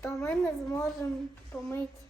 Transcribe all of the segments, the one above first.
то ми не зможемо помити,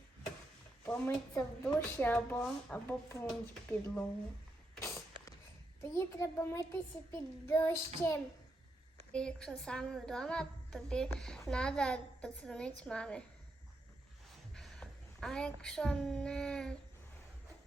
помитися в душі або, або помити підлогу. Тоді треба митися під дощем. Якщо саме вдома, тобі треба подзвонити мамі. А якщо не,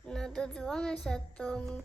не додзвонишся, то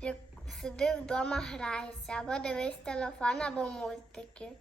як сиди вдома грайся, або дивись телефон, або мультики.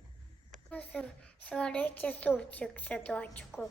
Мусив сварити супчик садочку.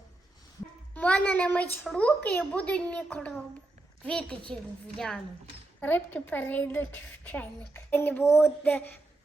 Можна не мить руки і будуть мікроби. Квіточок зглянуть. Рибки перейдуть в чайник. Не буде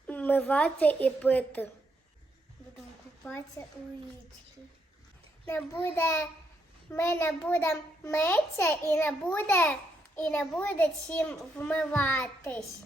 миватися і пити. Будемо купатися у річці. Не буде, ми не будемо митися і не буде, і не буде чим вмиватись.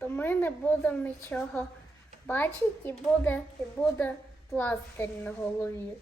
То ми не будемо нічого бачити і буде, і буде пластир на голові.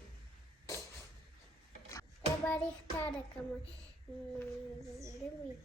Треба ліхтариками дивитися.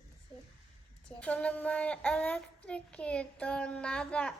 Якщо немає електрики, то треба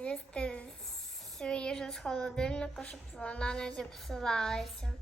з'їсти всю їжу з холодильника, щоб вона не зіпсувалася.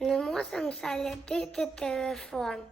Не можемо зарядити телефон.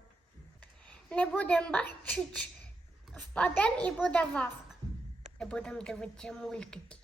Не будемо бачити, впадемо і буде вавка. Не будемо дивитися мультики.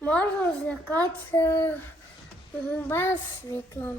Можна злякатися без світла.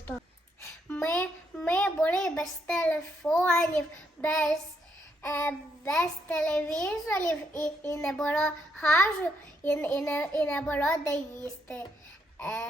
Ми, ми були без телефонів, без, е, без телевізорів і, і не було газу, і, і, не, і не було де їсти е,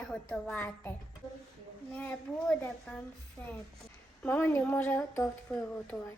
готувати. Не буде памсету. Мама не може торт приготувати.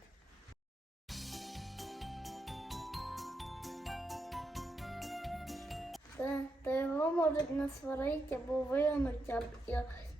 Та, та його можуть насварити або вигнути, а, і,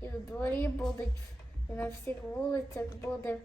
і в дворі будуть, і на всіх вулицях буде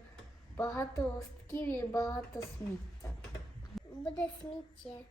багато листків і багато сміття. Буде сміття.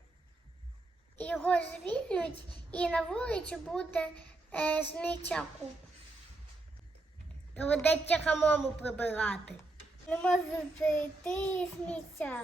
Його звільнять і на вулиці буде е, сміття куп. Доведеться хамому прибирати. Не можу прийти сміття.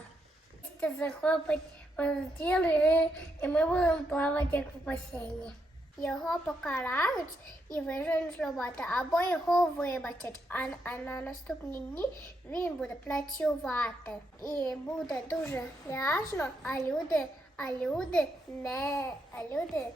Це захопить розділ і, і ми будемо плавати як в басейні. Його покарають і виженуть з роботи, або його вибачать, а, а на наступні дні він буде працювати. І буде дуже грязно, а люди, а люди не, а люди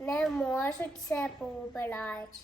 не можуть це поубирати.